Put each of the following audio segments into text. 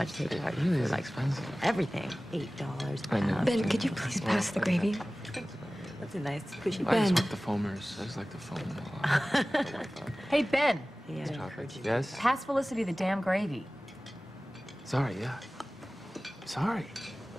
much they charge you Really is like expensive. everything. Eight dollars. I know. Ben, could you please pass the gravy? That's a nice cushy. I just Ben. want the foamers. I just like the foam a lot. Hey, Ben, Yeah, Yes? pass Felicity the damn gravy. Sorry, yeah. Sorry.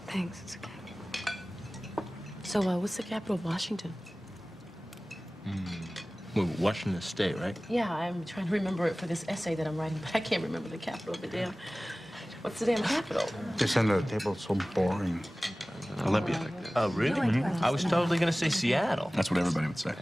Thanks, it's okay. So, uh, what's the capital of Washington? Well, Washington State, right? Yeah, I'm trying to remember it for this essay that I'm writing, but I can't remember the capital of the damn. What's the damn capital? This end of the table so boring. Olympia. Oh, really? I was totally gonna say Seattle. That's what everybody would say.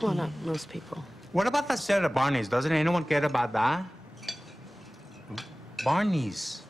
Well, not most people. What about that set of Barney's? Doesn't anyone care about that? Barney's.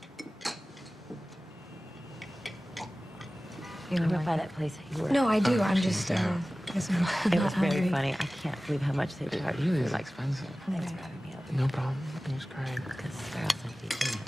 You remember by that place that you were? No, I do. I'm just, uh, I guess I'm It not was very funny. I can't believe how much they charge It you really for is like. expensive. Thanks for having me over. No problem. It was great. Because Sarah sent you.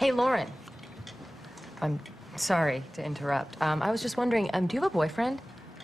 Hey, Lauren. I'm sorry to interrupt. Um, I was just wondering, um, do you have a boyfriend?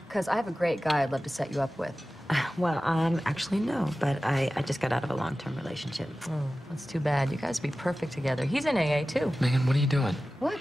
Because I have a great guy I'd love to set you up with. Well, um, actually no, but I, I just got out of a long-term relationship. Oh, that's too bad. You guys would be perfect together. He's in AA, too. Megan, what are you doing? What?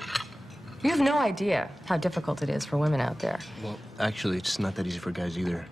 You have no idea how difficult it is for women out there. Well, actually, it's not that easy for guys either.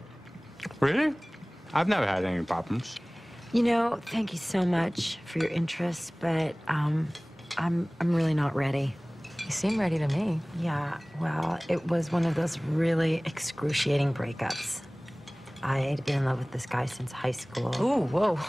Really? I've never had any problems. You know, thank you so much for your interest, but um, I'm I'm really not ready. You seem ready to me. Yeah, well, it was one of those really excruciating breakups. I'd been in love with this guy since high school. Ooh, whoa.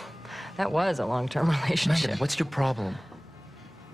That was a long-term relationship. Megan, what's your problem?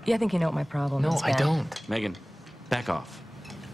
Yeah, I think you know what my problem No, is, No, I don't. Megan, back off.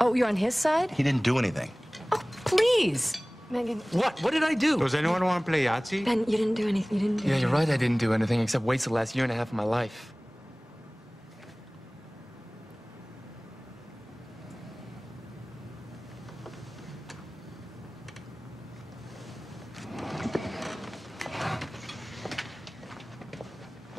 Oh, you're on his side? He didn't do anything. Oh, please. Megan, What? What did I do? Does anyone want to play Yahtzee? Ben, you didn't do anything. You didn't do Yeah, you're right. I didn't do anything except waste the last year and a half of my life.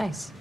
Nice.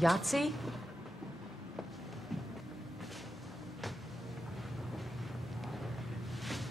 Yahtzee?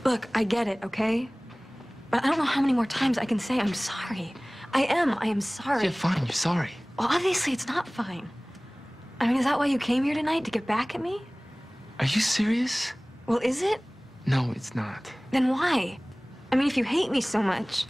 Look, I get it, okay? But I don't know how many more times I can say I'm sorry. I am. I am sorry. Yeah, fine. You're sorry. Well, obviously it's not fine. I mean, is that why you came here tonight to get back at me? Are you serious? Well, is it? No, it's not. Then why? I mean, if you hate me so much,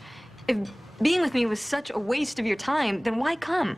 if being with me was such a waste of your time, then why come?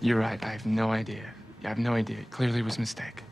You're right. I have no idea. I have no idea. It clearly was a mistake.